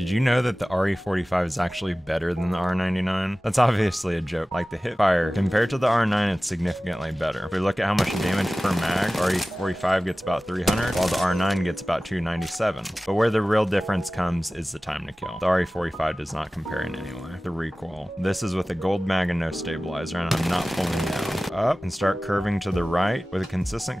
Did you know that the RE45 is actually better than the R99? That's obviously a joke. Like the hipfire, compared to the R9, it's significantly better. If we look at how much damage per mag, RE45 gets about 300, while the R9 gets about 297. But where the real difference comes is the time to kill. The RE45 does not compare in any way. The recoil. This is with a gold mag and no stabilizer, and I'm not pulling down. Up and start curving to the right with a consistent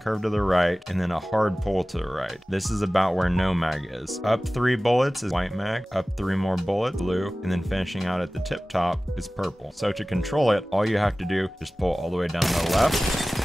curve to the right, and then a hard pull to the right. This is about where no mag is. Up three bullets is white mag, up three more bullets, blue, and then finishing out at the tip top is purple. So to control it, all you have to do is pull all the way down to the left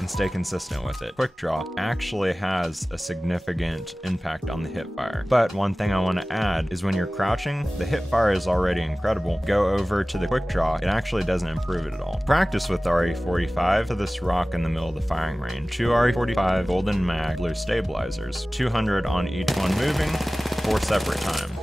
and stay consistent with it. Quick draw actually has a significant impact on the hip fire. But one thing I want to add is when you're crouching, the hip fire is already incredible. Go over to the quick draw, it actually doesn't improve it at all. Practice with RE45 to this rock in the middle of the firing range. Two RE45 golden mag blue stabilizers, 200 on each one moving, four separate times.